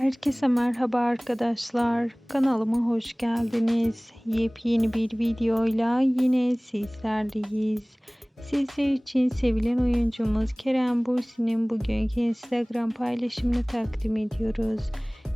Herkese merhaba arkadaşlar. Kanalıma hoş geldiniz. Yepyeni bir videoyla yine sizlerleyiz. Sizler için sevilen oyuncumuz Kerem Bursin'in bugünkü Instagram paylaşımını takdim ediyoruz.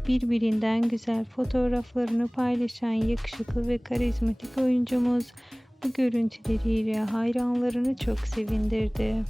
Birbirinden güzel fotoğraflarını paylaşan yakışıklı ve karizmatik oyuncumuz bu görüntüleriyle hayranlarını çok sevindirdi.